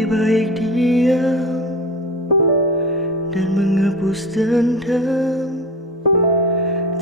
Lebih baik diam dan menghapus dendam.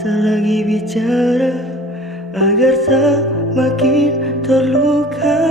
Tak lagi bicara agar tak makin terluka.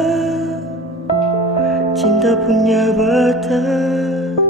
Cinta punya batas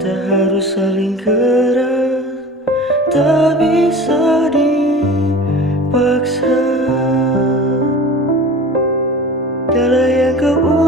Tak harus saling keras. Tak bisa dipaksa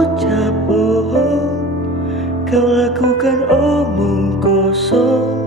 ucap bohong. Kau lakukan omong kosong.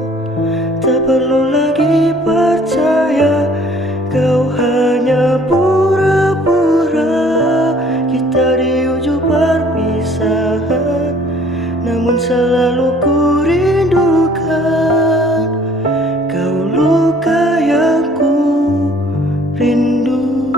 Tak perlu lagi percaya. Kau hanya pura-pura. Kita di ujung perpisahan. Namun selalu ku rindukan. Kau luka yang ku rindu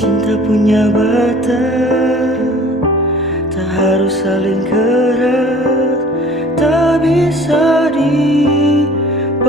Cinta punya batas Tak harus saling keras Tak bisa dipaksa.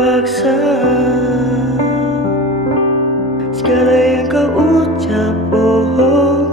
Segala yang kau ucap bohong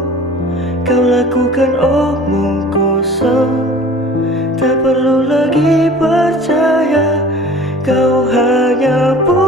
Kau lakukan omong kosong. Tak perlu lagi percaya Kau hanya pura-pura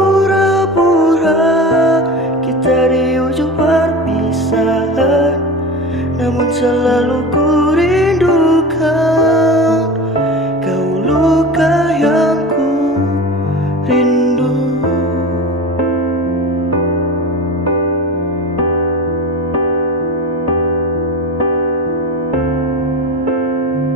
Namun selalu ku rindukan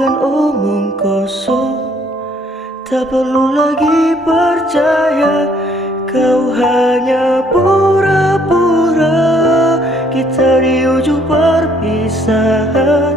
lakukan omong kosong Tak perlu lagi percaya. Kau hanya pura-pura Kita di ujung perpisahan.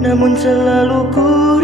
Namun selalu ku